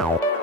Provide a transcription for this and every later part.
Ow.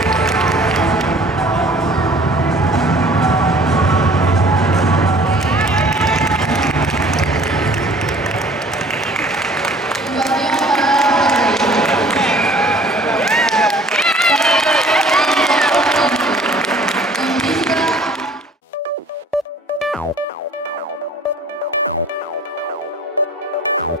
Ow.